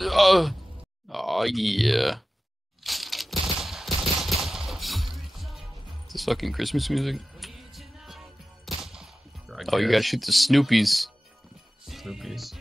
Oh, oh yeah. This fucking Christmas music. Oh, you gotta shoot the Snoopies. Snoopy's.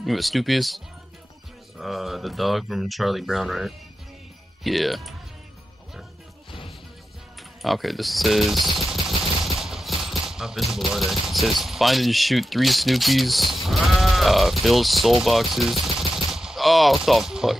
You know what Snoopy is? Uh, the dog from Charlie Brown, right? Yeah. Okay, this says How visible are they? it says find and shoot three Snoopies. Ah! Uh, fill soul boxes. Oh, what the fuck?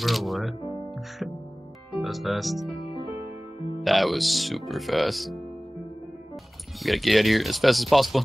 Bro, what? That's fast. That was super fast. We gotta get out of here as fast as possible.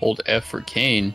Hold F for cane.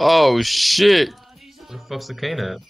Oh shit! Where the fuck's the cane at?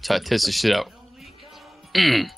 Try to test this shit out. Mm.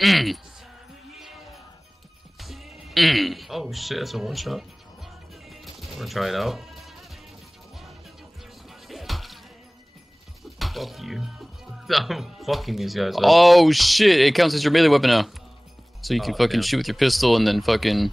Mm. Mm. Oh shit, it's a one shot. I'm gonna try it out. Fuck you. I'm fucking these guys up. Oh shit! It counts as your melee weapon now. So you can Oh, fucking damn. shoot with your pistol and then fucking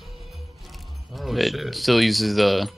Oh, it shit. still uses the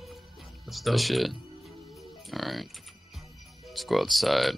That's the shit. Alright. Let's go outside.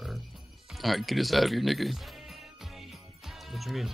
Alright. Alright, get us out of here, nigga. What you mean?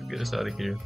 You get us out of here.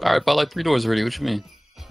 Alright, bought like three doors already. What you mean?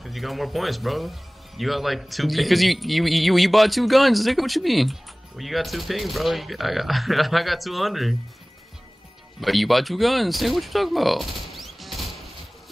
Cause you got more points, bro. You got like two. Because you, you you you bought two guns, nigga. What you mean? Well, you got two ping, bro. You got, I got I got two hundred. But you bought two guns, nigga. What you talking about?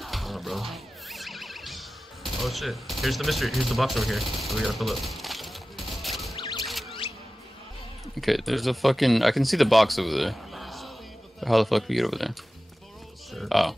Oh, bro. Oh shit. Here's the mystery. Here's the box over here. So we gotta fill it. Okay, there's a fucking. I can see the box over there. How the fuck we get over there? Shit. Oh,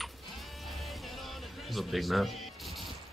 There's a big map.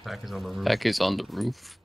Pack is on the roof. pack is on the roof.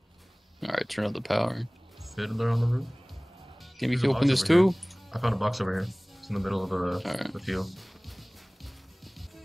Alright, turn on the power. Fiddler on the roof. Can we open this too? I found a box over here. It's in the middle of the, Alright. the field.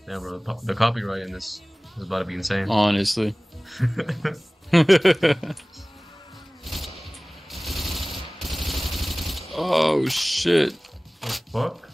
Yeah, bro. The, the copyright in this is about to be insane. Honestly. oh shit. What the fuck?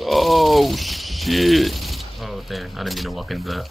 Oh shit. Oh damn! I didn't mean to walk into that.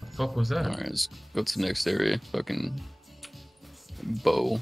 The fuck was that? Alright, let's go to the next area. Fucking bow.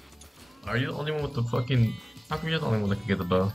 Are you the only one with the fucking? How come you're the only one that can get the bow?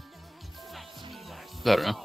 I don't know.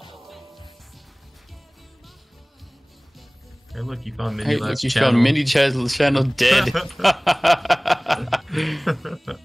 Hey, look, you found Mini Hey, Lab's look, you channel. found Mini Channel channel dead.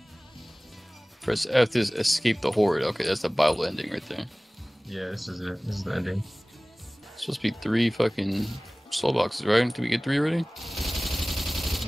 Press F to escape the horde. Okay, that's the Bible ending right there. yeah, this is it. This is the ending. It's supposed to be three fucking soul boxes, right? Did we get three already?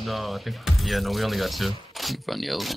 No, I think. Yeah, no, we only got two. Let me find the other one.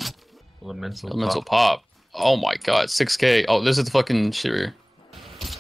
Elemental. Elemental pop. pop. Oh my god, 6k. Oh, this is the fucking shit here.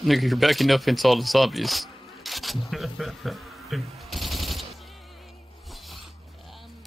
Nigga, you're backing up into all the zombies.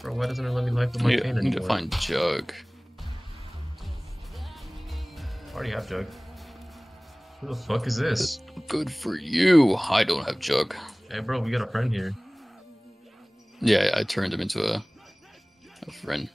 Bro, why doesn't it let me light the my Yeah, cane I need to find Jug. I already have jug. Who the fuck is this? Good for you. I don't have Jug. Hey, bro, we got a friend here. Yeah, I turned him into a, a friend.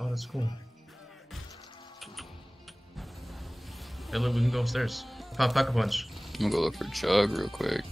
Oh, that's cool. Hey, look, we can go upstairs. I found pack a punch. I'm gonna go look for Jug real quick.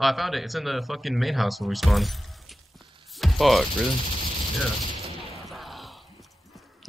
Oh, I found it. It's in the fucking main house where we spawned. Fuck, really? Yeah.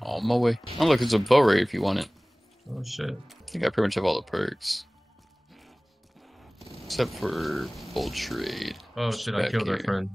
Oh, my way. Oh, I'm looking for a bow ray if you want it. Oh shit. I think I pretty much have all the perks. Except for Bold Trade. Oh shit, I killed our friend.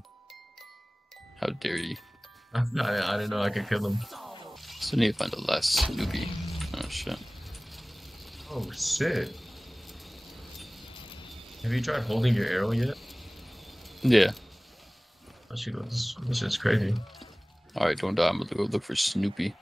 How dare you? I, I didn't know I could kill him. Still need to find the last Snoopy. Oh shit. Oh shit. Have you tried holding your arrow yet? Yeah. Oh shit, this, this is crazy. Alright, don't die. I'm gonna go look for Snoopy.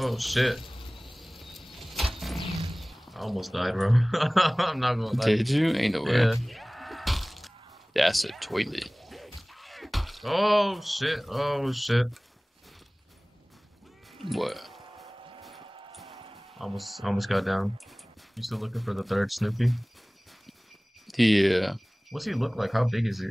Oh shit. I almost died, bro. I'm not gonna lie. Did you? Ain't no way. Yeah. That's a toilet. Oh shit. Oh shit. What? Almost almost got down. You still looking for the third Snoopy? Yeah. What's he look like? How big is he?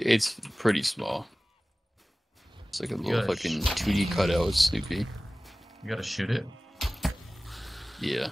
It's pretty small. It's like a little Gosh. fucking 2D cutout Snoopy. You gotta shoot it. Yeah.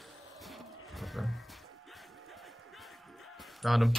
Okay. Found him.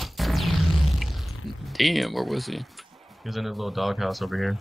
Damn, where was he? He was in his little doghouse over here.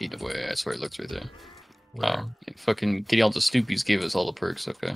Either way, I swear he looked right there. Where? Oh, fucking getting all the Snoopies gave us all the perks. Okay.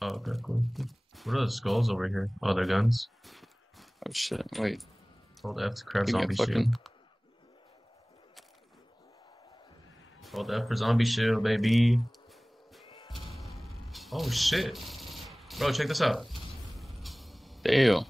Oh, okay, cool. What are the skulls over here? Oh, they're guns. Oh shit. Wait. Hold F to a zombie fucking- shield. Hold F for zombie shield, baby. Oh shit. Bro, check this out. Damn. Let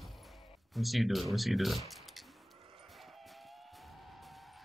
me see you do it. Let me see you do it.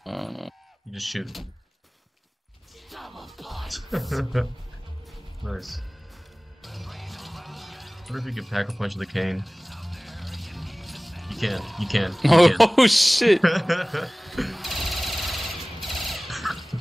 Uh, You just shoot. nice. wonder if you could pack a punch of the cane. You can. You can. You can. oh shit.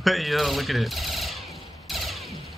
Yo, look at it.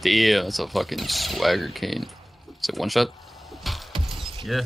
Damn, that's a fucking swagger cane. Is it one shot? Yeah.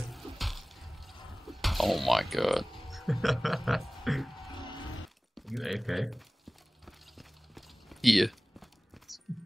Oh my god. you AK. Yeah.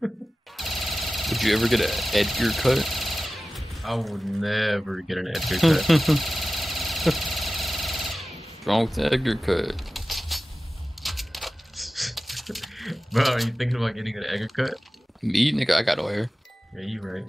Would you ever get an Edgar cut? I would never get an Edgar cut. What's wrong with the Edgar cut? bro, are you thinking about getting an Edgar cut? Me, nigga, I got no hair. Yeah, you right.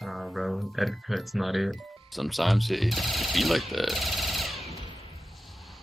Nah, bro, Edgar cut's not it. Sometimes it, it be like that.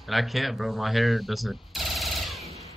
And I can't, bro. My hair doesn't.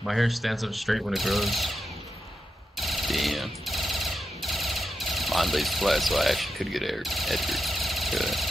My hair stands up straight when it grows. Damn. Mine lays flat, so I actually could get Ed- Edgar cut.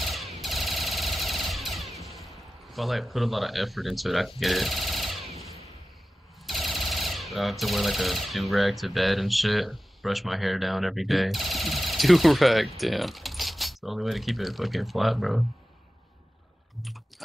If I like put a lot of effort into it, I could get it. I have to wear like a do rag to bed and shit. Brush my hair down every day. Do rag, damn. It's the only way to keep it fucking flat, bro.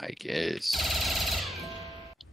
I guess.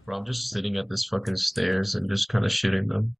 Bro, I'm just sitting at this fucking stairs and just kind of shooting them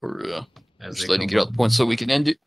For real. as Just they let you get out up. the point so we can end it.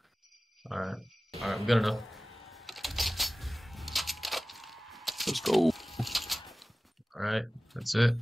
All right, all right, I'm good enough. Let's go. All right, that's it.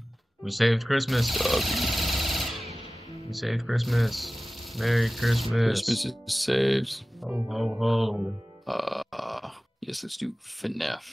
We saved Christmas. W. We saved Christmas. Merry Christmas. Christmas is saved. Ho ho ho. Uh, yes, let's do FNAF.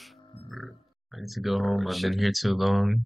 I need to go home. I've been here too long.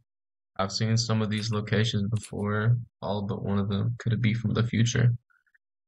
I've seen some of these locations before. All but one of them. Could it be from the future?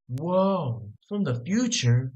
Whoa, from the future?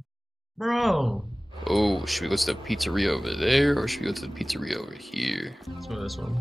Bro. Oh, should we go to the pizzeria over there, or should we go to the pizzeria over here? Let's go this one.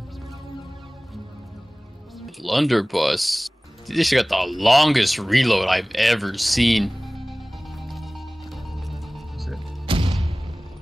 Blunderbuss. Dude, This got the longest reload I've ever seen.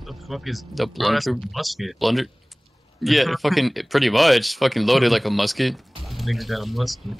What the fuck is The Bro, blunder, musket. blunder. Yeah, fucking pretty much. Fucking loaded like a musket. Nigga got a musket.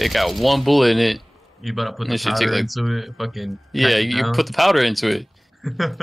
It got one bullet in it. You better put the powder take, like- into it. Fucking. Yeah, it you, you down. put the powder into it. but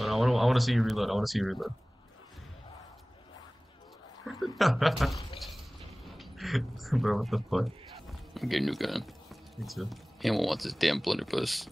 I want to. I want to see you reload. I want to see you reload. Bro, what the fuck? I'm getting a new gun. Me too. Anyone wants this damn blunderbuss?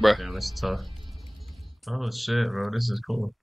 Bruh. Damn, that's tough. Oh shit, bro, this is cool.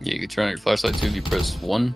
Yeah, you can turn on your flashlight too if you press one.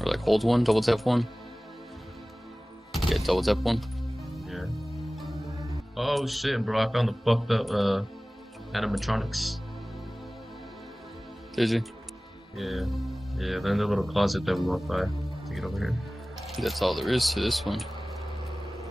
Or like hold one, double tap one. Yeah, double tap one. Yeah. Oh shit, bro, I found the fucked up uh animatronics. Did you? Yeah. Yeah, they're the little closet that we walked by to get over here. That's all there is to this one.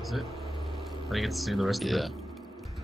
Is it? I didn't get to see the rest Yeah. of it.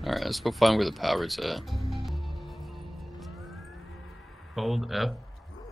Yeah. Alright, let's go find where the power's at. Hold F.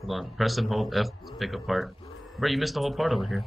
Hold on. Press and hold F to pick apart. Bro, you missed the whole part over here.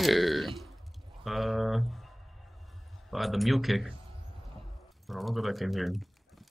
Here. Uh, uh the mule kick. Hold on, I'll go back in here and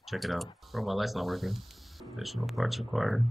check it out. Bro, my light's not working. Additional parts required.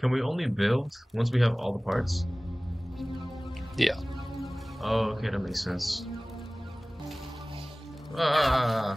Can we only build once we have all the parts? Yeah. Oh, okay, that makes sense. Ah!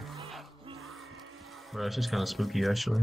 Bro, it's just kind of spooky, actually.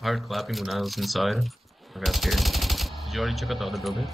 I heard clapping when I was inside. I got scared. Did you already check out the other building?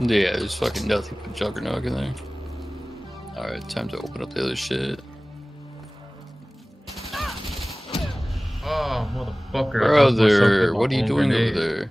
Yeah, there's fucking nothing but Juggernaut in there. Alright, time to open up the other shit. Oh, motherfucker. Brother, what are you doing over there?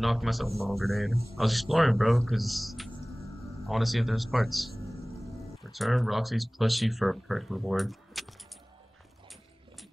Knocked myself with my grenade. I was exploring, bro, because I want to see if there's parts. Return Roxy's plushie for a perk reward.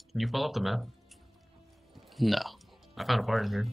Can you pull up the map? No. I found a part in here.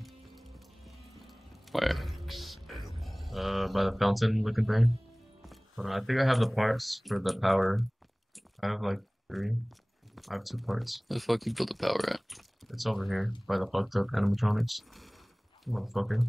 Where? Uh, by the fountain looking thing. Hold on, I think I have the parts for the power. I have like three. I have two parts. Where the fuck you build the power at? It's over here by the fucked up animatronics. Motherfucker.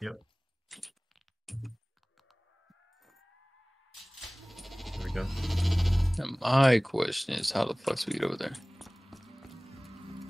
Yep. There we go. And my question is, how the fuck do we get over there?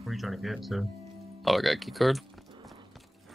Where are you trying to get to? Oh, I got a key card.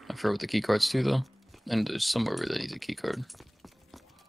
I forgot what the key cards do though. And there's somewhere where that needs a key card.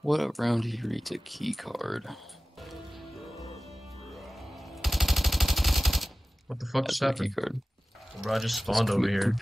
What around here needs a key card? What the fuck That's just my key card. Bro, I just spawned over here.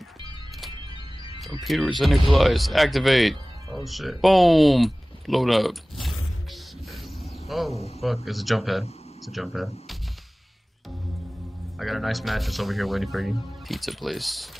Computer is initialized. Activate. Oh shit. Boom. Load up. Oh fuck, it's a jump pad. It's a jump pad. I got a nice mattress over here waiting for you. Pizza place.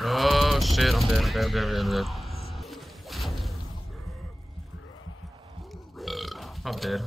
Oh shit, I'm dead, I'm dead, I'm dead, I'm dead, I'm dead. I'm dead.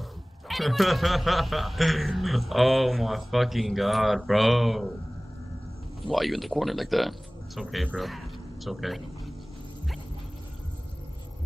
oh my fucking god, bro. Why are you in the corner like that? It's okay, bro. It's okay.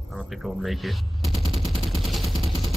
I don't think I'll make it.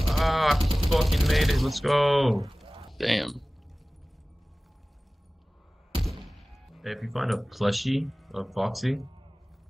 Ah, fucking made it. Let's go. Damn. Hey, if you find a plushie of Foxy,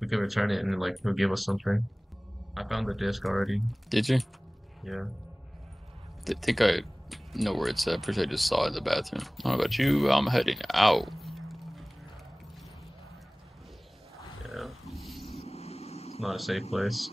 we can return it and like he'll give us something. I found the disc already. Did you? Yeah. I think I know where it's at. Pretty I just saw it in the bathroom. How about you. I'm heading out. Yeah. It's not a safe place.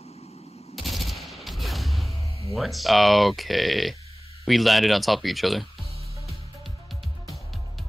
What? Okay. We landed on top of each other.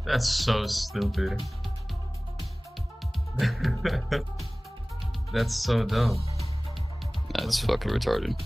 That's so stupid. That's so dumb. That's What the fucking retarded.